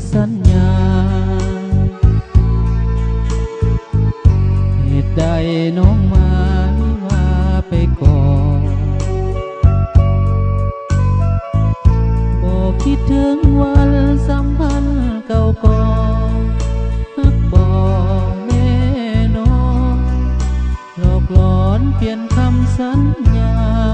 sun.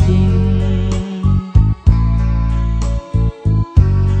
พิง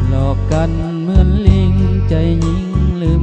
หลอกกันเหมือนลิงใจยิงลืม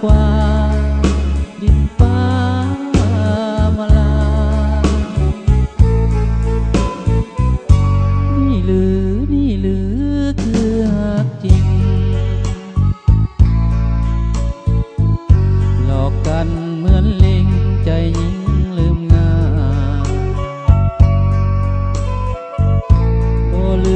qua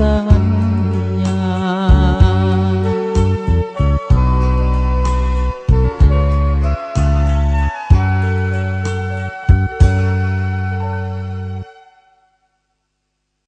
감.